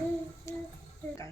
ไก่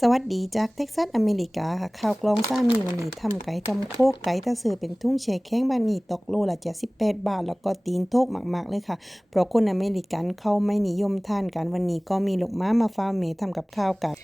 สวัสดีจากเท็กซัสอเมริกาค่ะข้าวกลองซ่ามีวันนี้ทำไก่กำโคกไก่ตะเสือเป็นทุ่งแช่แข็งบานนี้ตกโลละ78บแปดบาท แล้วก็ตีนโทกมากๆเลยค่ะ เพราะคนอเมริกันเขาไม่นิยมทานกันวันนี้ก็มีลูกม้ามาฟ้าวเมทำกับข้าวกัน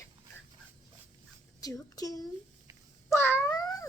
จุ๊บจุ๊บว้าว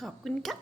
ขอบคุณครับ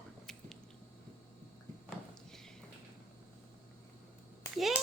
เย้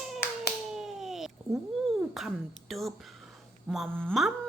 อู้คำเติบมัมมัม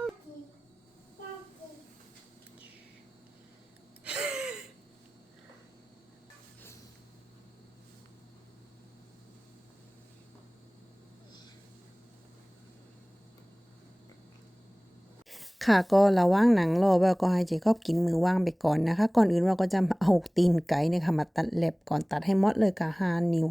ค่ะก็ระว่างหนังรอเราก็ให้เจคอบกินมือว่างไปก่อนนะคะ ก่อนอื่นเราก็จะเอาตีนไก่เนี่ยค่ะมาตัดเล็บก่อนตัดให้หมดเลยค่ะห้านิ้ว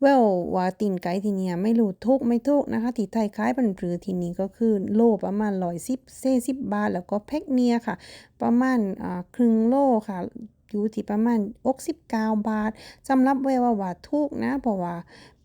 แววว่าตีนไก่ทีเนี้ยไม่รู้ทุกไม่ทุกนะคะที่ไทยคล้ายบันปรือทีนี้ก็คือโลประมาณร้อยสิบเซสิบบาท แล้วก็แพ็คเนียค่ะ ประมาณอ่าครึ่งโลค่ะอยู่ที่ประมาณอกสิบเก้าบาทสำหรับแวว่าว่าทุกนะเพราะว่า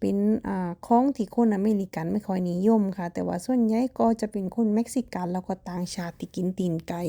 เป็นอ่าของที่คนอเมริกันไม่ค่อยนิยมค่ะ แต่ว่าส่วนใหญ่ก็จะเป็นคนเม็กซิกันแล้วก็ต่างชาติที่กินตีนไก่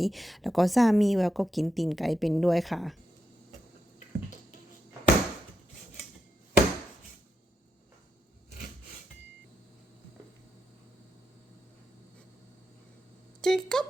แล้วก็สามีแววก็กินตีนไก่เป็นด้วยค่ะเจคับ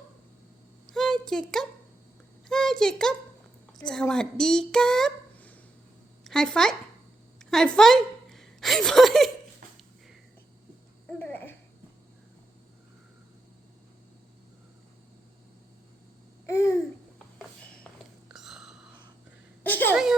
ฮายเจคับฮายเจคับ สวัสดีครับไฮไฟไฮไฟ ไฮไฟไฮไฮ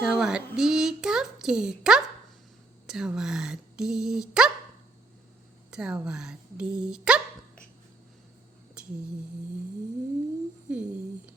สวัสดีครับเจครับ สวัสดีครับ สวัสดีครับที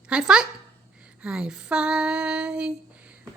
ไฮไฟไฮไฟ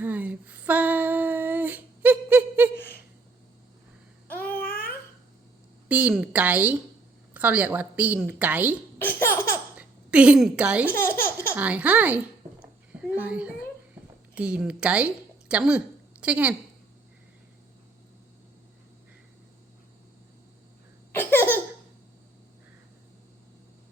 ไฮไฟ ตีนไก่ เขาเรียกว่าตีนไก่ ตีนไก่ไฮไฮไฮตีนไก่จับมือเช็คแฮน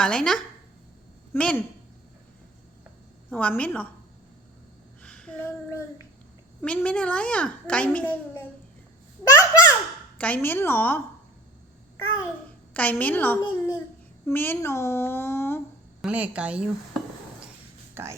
อะไรนะ เม่นว่าเม่นเหรอ เม่นเม่นอะไรอะ ไก่เม่นไก่เม่นเหรอ ไก่เม่นเหรอ เม่นโอแรกไก่อยู่ ไก่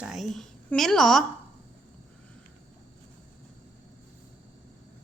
ไก่ เม่นเหรอ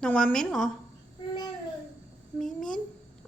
น้องว่าเม่นเหรอเม่นเม่น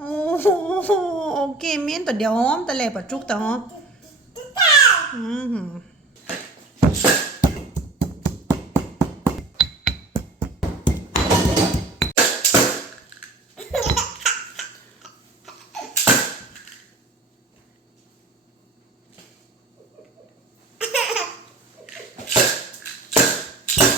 โอ้โหโอเคเม่นแต่เ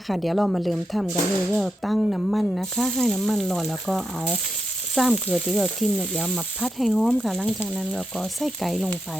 ดี๋ยวหอมแต่แหลกปะค่ะเดี๋ยวเรามาเริ่มทำกันเลยเราตั้งน้ำมันนะคะ ให้น้ำมันร้อนแล้วก็เอาซ้ำเกลือที่เราทิมเนี่ยเดี๋ยวมาพัดให้หอมค่ะ หลังจากนั้นเราก็ใส่ไก่ลงไป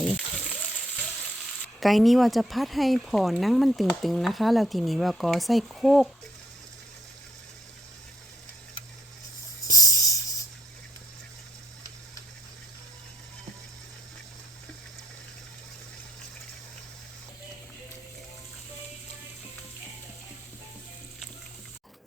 ไก่นี้ว่าจะพัดให้ผ่อนั่งมันตึงๆนะคะ แล้วทีนี้เราก็ใส่โคก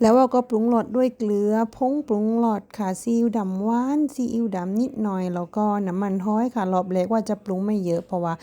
แล้วเราก็ปรุงรสด้วยเกลือผงปรุงรสค่ะซีอิ๊วดำหวานซีอิ๊วดำนิดหน่อย แล้วก็น้ำมันห้อยค่ะรอบแรกว่าจะปรุงไม่เยอะเพราะว่า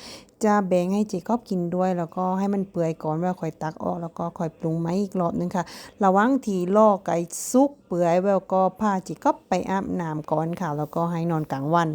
จะแบ่งให้เจคอบกินด้วย แล้วก็ให้มันเปื่อยก่อนแล้วค่อยตักออก แล้วก็ค่อยปรุงไหมอีกรอบนึงค่ะ ระว่างที่รอไก่สุกเปื่อยแล้วก็พาเจคอบไปอาบน้ำก่อนค่ะ แล้วก็ให้นอนกลางวัน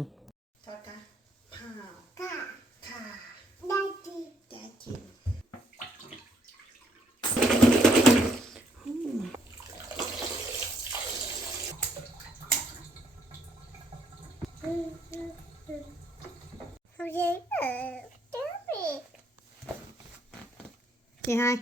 hai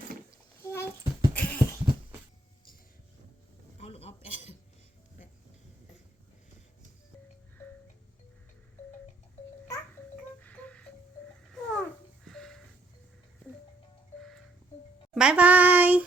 Bye bye.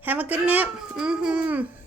Have a good nap. Mm-hmm.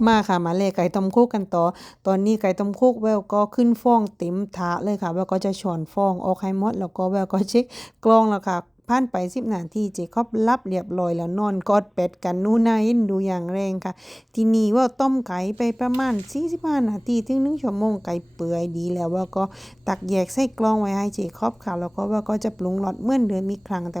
มาค่ะมาเลยไก่ต้มโคกกันต่อ ตอนนี้ไก่ต้มโคกแววก็ขึ้นฟองเต็มถาเลยค่ะแววก็จะช้อนฟองออกให้หมดแล้วก็แววก็เช็คกล้องแล้วค่ะผ่านไปสิบนาทีเจคอบรับเรียบร้อยแล้วนอนกอดเป็ดกันนู่นนายินดูอย่างแรงค่ะ ทีนี้ว่าต้มไก่ไปประมาณ45นาทีถึงหนึ่งชั่วโมงไก่เปื่อยดีแล้วว่าก็ตักแยกใส่กล้องไว้ให้เจคอบค่ะ แล้วก็ว่าก็จะปรุงรสเมื่อนเดิมอีกครั้งแต่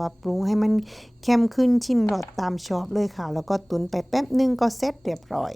ว่าปรุงให้มันเข้มขึ้นชิมรสตามชอบเลยค่ะ แล้วก็ตุนไปแป๊บนึงก็เสร็จเรียบร้อย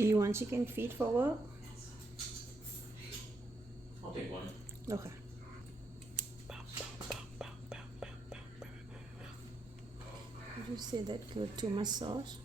Do you want chicken feet for work? I'll take one. Okay. Did you say that good too much sauce?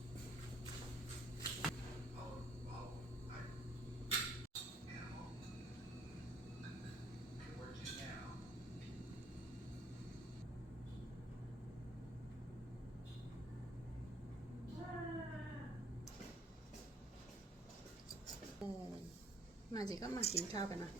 มาจิก็มากินข้าวกันนะ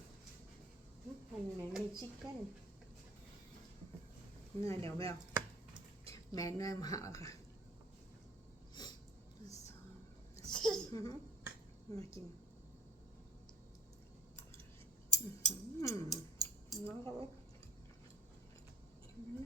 วันไหนมีชิคเก้นเหนื่อยเดี๋ยวแบลแม่เหนื่อยมากอะค่ะอือหือมากินอื้อหือแล้วก็อื้อหือ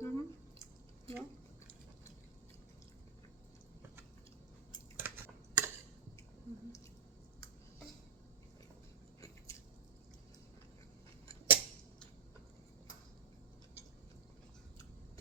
อือหือเนาะ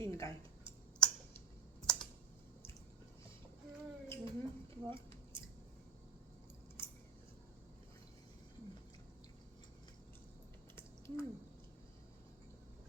ตีนไก่อือฮึว่าอืม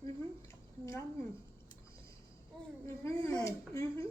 อือฮึน้ำอือฮึอือฮึ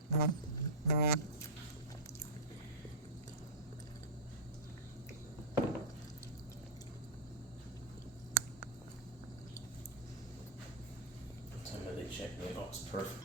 Time that they check me. Oh, it's perfect.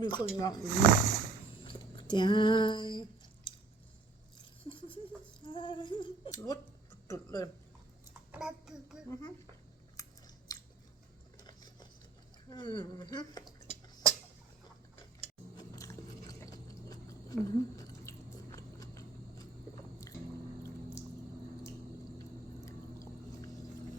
มีคนบอกอย่างนี้จ้ารถจุดๆเลยอือฮึอืมฮึอือฮึ ร้อ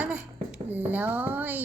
ยไหมร้อย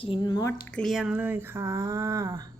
กินหมดเกลี้ยงเลยค่ะ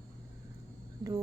ดู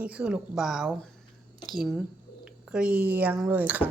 นี่คือลูกบาว กินเกลียงเลยค่ะ